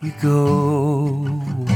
You go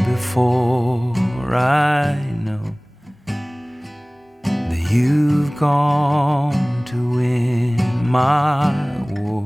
before I know that you've gone to win my war.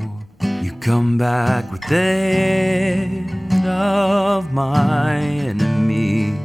You come back with the head of my enemy.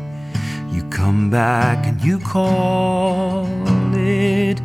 You come back and you call it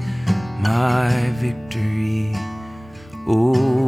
my victory. Oh.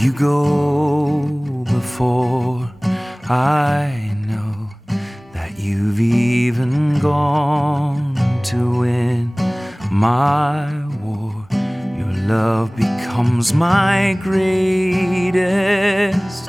You go before I know that you've even gone to win my war. Your love becomes my greatest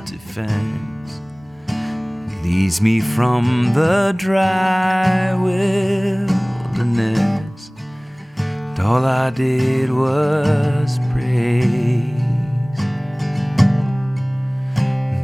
defense. Leads me from the dry wilderness. And all I did was praise.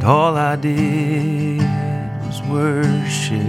All I did was worship.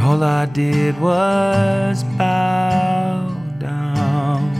All I did was bow down.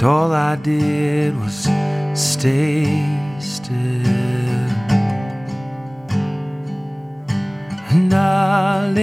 All I did was stay still. And hallelujah,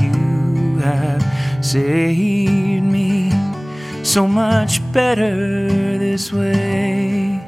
you have saved so much better this way.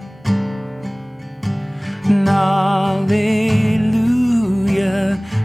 Hallelujah,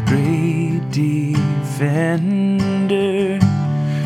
great defender,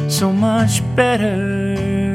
so much better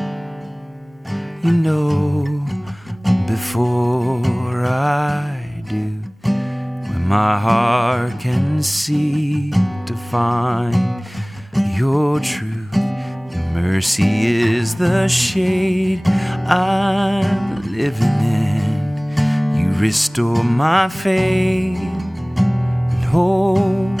mercy is the shade I'm living in. You restore my faith and hope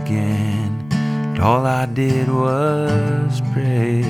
again. And all I did was pray.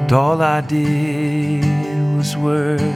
And all I did was worship.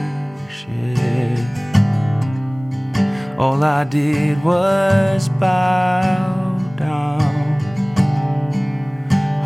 All I did was bow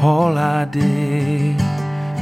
All I did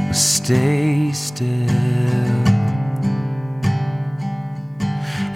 was stay still.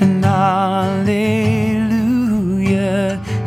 And hallelujah,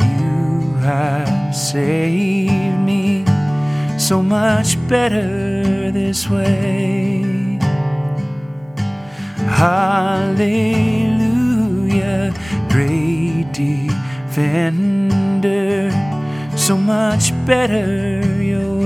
you have saved me so much better this way. Hallelujah, great defender, so much better your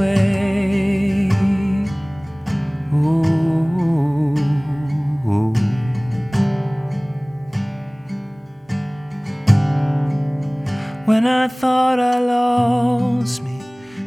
When I thought I lost me,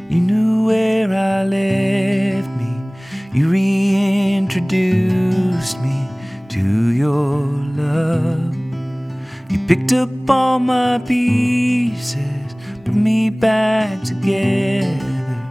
you knew where I left me. You reintroduced me to your love. You picked up all my pieces, put me back together.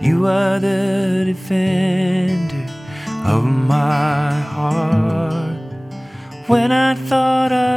You are the defender of my heart. When I thought I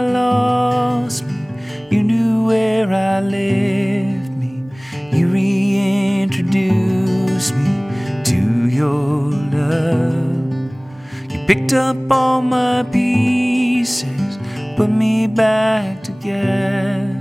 picked up all my pieces, put me back together.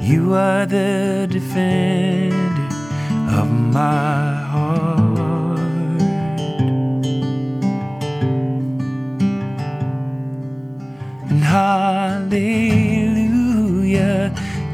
You are the defender of my heart. And hallelujah,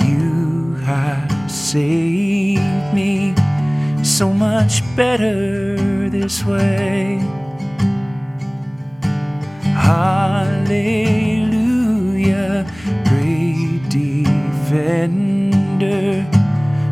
you have saved me so much better this way. Hallelujah, great defender,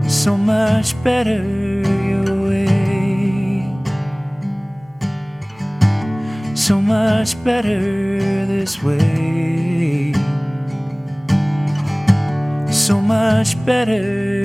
so much better your way. So much better this way. So much better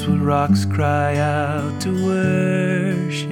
rocks cry out to worship,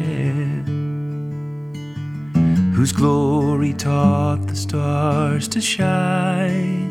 whose glory taught the stars to shine.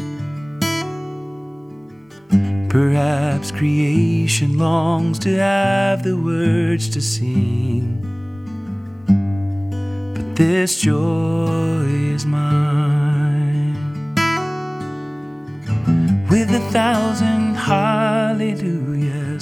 Perhaps creation longs to have the words to sing, but this joy is mine. With a thousand hallelujahs,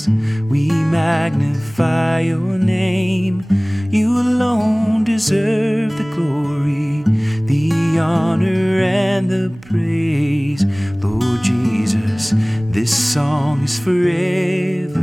we magnify your name. You alone deserve the glory, the honor, and the praise. Lord Jesus, this song is forever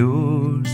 yours.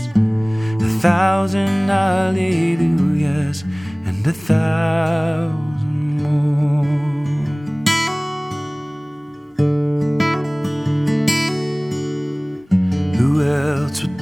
A thousand hallelujahs and a thousand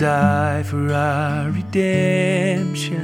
die for our redemption?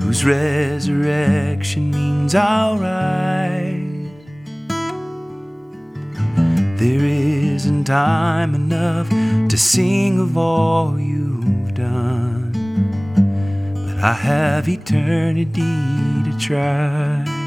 Whose resurrection means our rise? There isn't time enough to sing of all you've done, but I have eternity to try.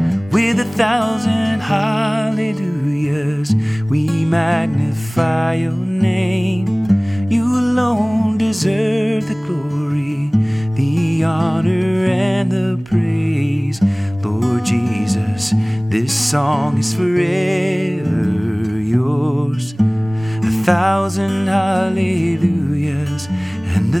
With a thousand hallelujahs, we magnify your name. You alone deserve the glory, the honor, and the praise. Lord Jesus, this song is forever yours. A thousand hallelujahs and a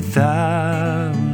thousand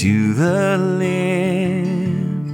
to the Lamb,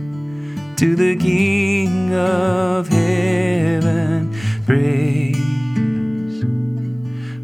to the King of heaven. Praise,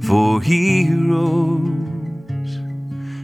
for he rose,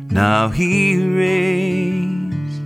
now he reigns.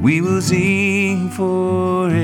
We will sing forever.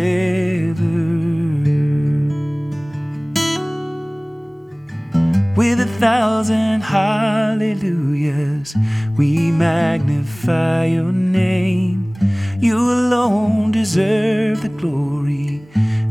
With a thousand hallelujahs, we magnify your name. You alone deserve the glory,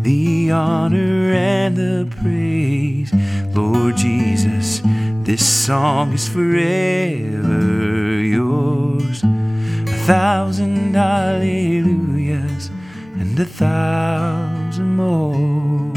the honor, and the praise. Lord Jesus, this song is forever yours. A thousand hallelujahs and a thousand more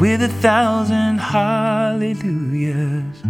with a thousand hallelujahs.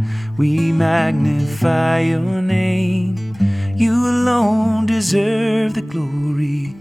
We magnify your name. You alone deserve the glory,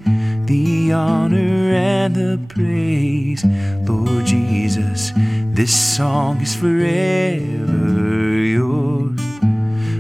the honor, and the praise. Lord Jesus, this song is forever yours.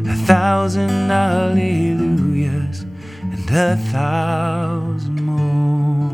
A thousand hallelujahs and a thousand more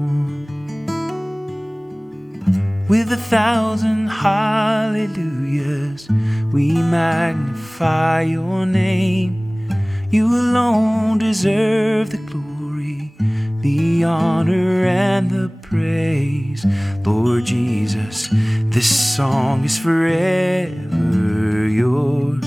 with a thousand hallelujahs. We magnify your name. You alone deserve the glory, the honor, and the praise. Lord Jesus, this song is forever yours.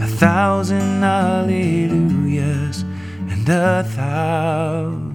A thousand hallelujahs and a thousand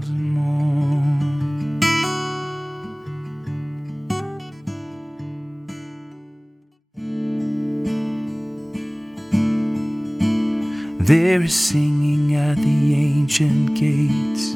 There is singing at the ancient gates.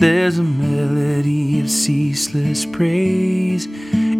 There's a melody of ceaseless praise.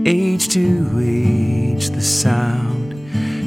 Age to age, the sound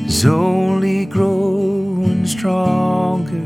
is only growing stronger.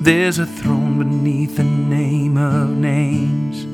There's a throne beneath the name of names.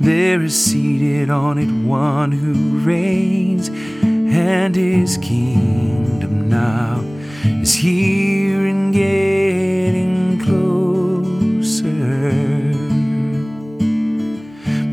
There is seated on it one who reigns and his kingdom now is here and getting closer.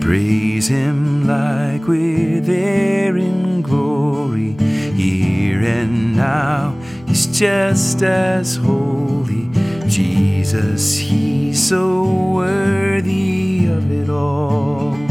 Praise him like we're there in glory, here and now. He's just as holy. Jesus, he's so worthy of it all.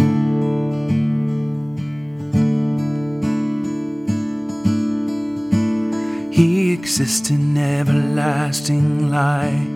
He exists in everlasting light.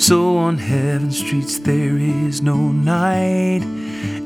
So on heaven's streets there is no night.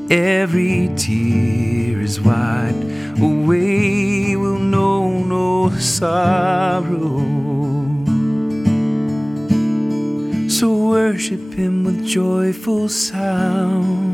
Every tear is wiped away, will know no sorrow. So worship him with joyful sound.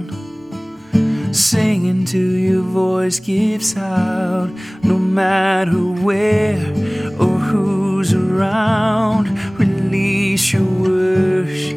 Sing till your voice gives out, no matter where or who's around. Release your worship.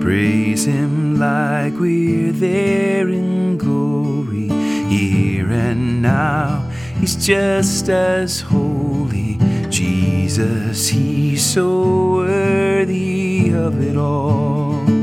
Praise him like we're there in glory, here and now. He's just as holy. Jesus, he's so worthy of it all.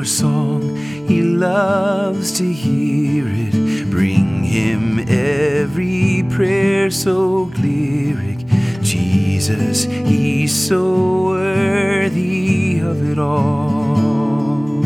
Your song, he loves to hear it. Bring him every prayer so lyric. Jesus, he's so worthy of it all.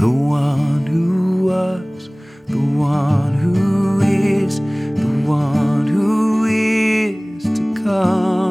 The one who was, the one who is, the one who is to come.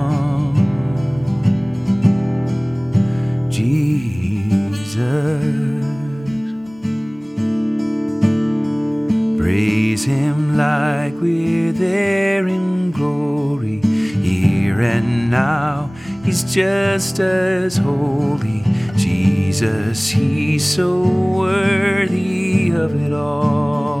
Just as holy. Jesus, he's so worthy of it all.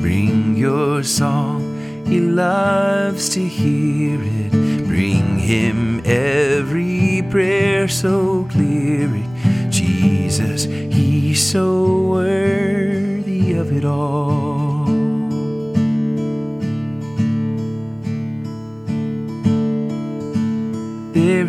Bring your song, he loves to hear it. Bring him every prayer so lyric. Jesus, he's so worthy of it all.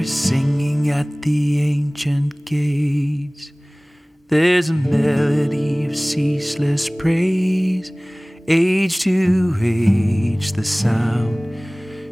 Is singing at the ancient gates. There's a melody of ceaseless praise. Age to age, the sound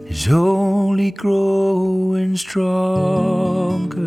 is only growing stronger.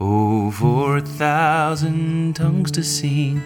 Oh, for a thousand tongues to sing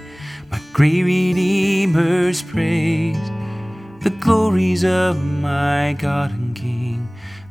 my great Redeemer's praise, the glories of my God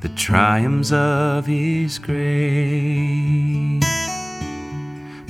the triumphs of His grace.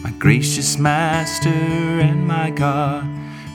My gracious Master and my God,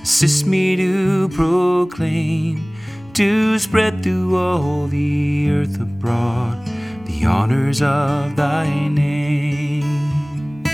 assist me to proclaim, to spread through all the earth abroad the honors of Thy name.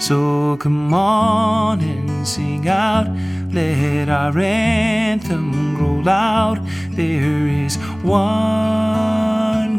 So come on and sing out, let our anthem grow loud. There is one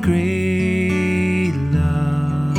great love,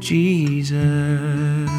Jesus.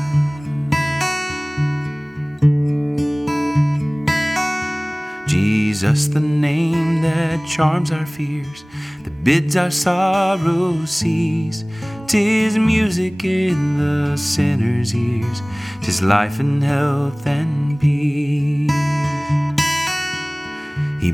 Jesus, the name that charms our fears, that bids our sorrow cease. Tis music in the sinner's ears, tis life and health and peace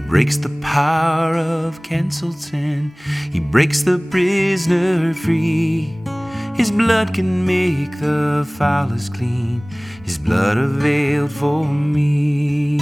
breaks the power of canceled sin. He breaks the prisoner free. His blood can make the foulest clean. His blood availed for me.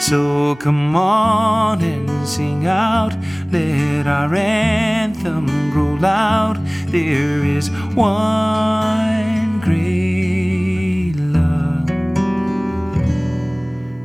So come on and sing out. Let our anthem grow loud. There is one great love,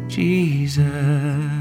Jesus.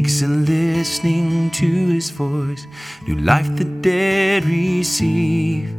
And listening to his voice. New life the dead receive.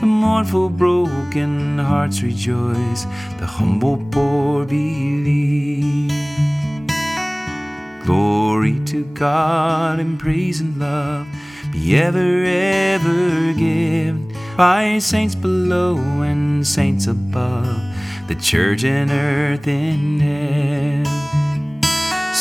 The mournful, broken hearts rejoice. The humble, poor believe. Glory to God and praise and love be ever, ever given by saints below and saints above, the church and earth in heaven.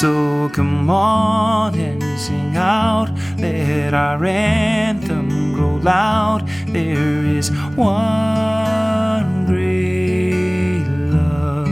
So come on and sing out, let our anthem grow loud. There is one great love.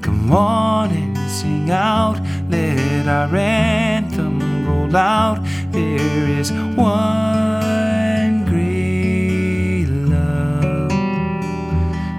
Come on and sing out, let our anthem grow loud. There is one great love.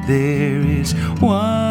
There is one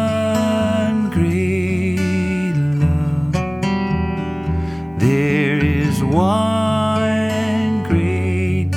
one great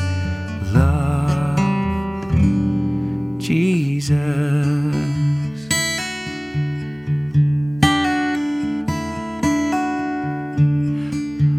love. Jesus.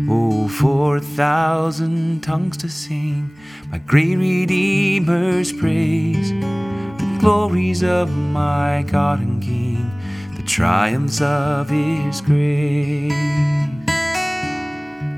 Oh, for a thousand tongues to sing my great Redeemer's praise, the glories of my God and King, the triumphs of His grace.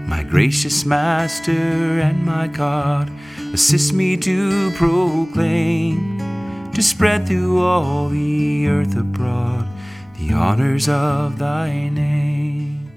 My gracious Master and my God, assist me to proclaim, to spread through all the earth abroad the honors of Thy name.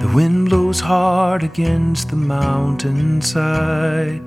The wind blows hard against the mountainside,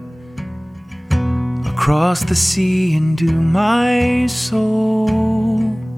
across the sea into my soul.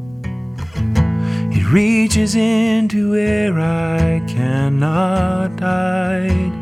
Reaches into where I cannot hide,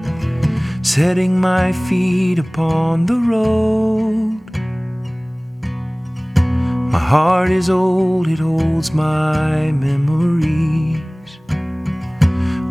setting my feet upon the road. My heart is old, it holds my memories.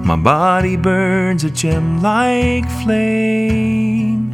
My body burns a gem like flame.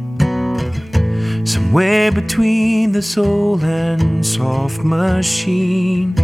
Somewhere between the soul and soft machine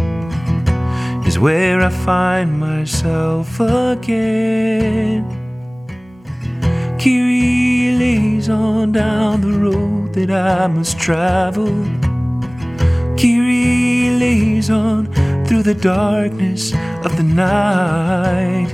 is where I find myself again. Kyrie eleison down the road that I must travel. Kyrie eleison through the darkness of the night.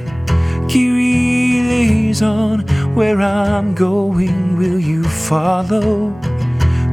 Kyrie eleison where I'm going, will you follow?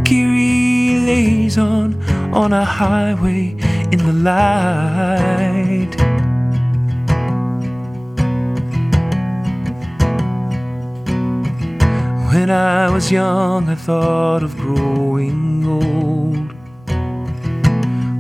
Kyrie eleison on a highway in the light. When I was young, I thought of growing old,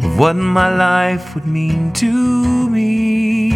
of what my life would mean to me.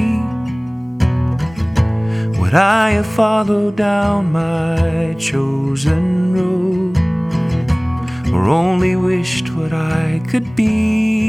Would I have followed down my chosen road, or only wished what I could be?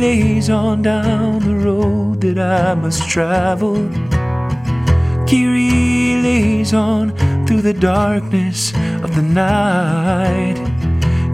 Lays on down the road that I must travel. Kyrie eleison through the darkness of the night.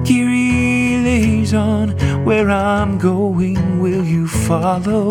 Kyrie eleison where I'm going, will you follow?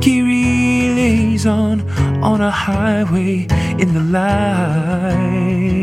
Kyrie eleison on a highway in the light.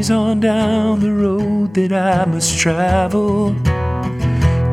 Eleison down the road that I must travel.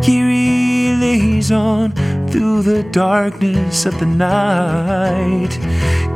Kyrie eleison through the darkness of the night.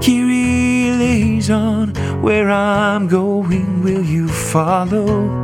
Kyrie eleison where I'm going, will you follow?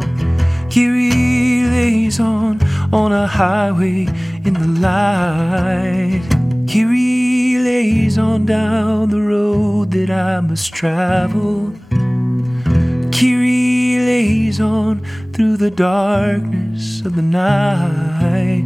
Kyrie eleison on a highway in the light. Kyrie eleison down the road that I must travel. Eleison through the darkness of the night.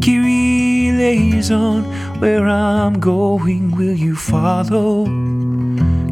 Kyrie eleison where I'm going, will you follow?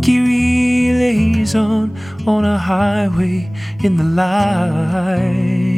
Kyrie eleison on a highway in the light.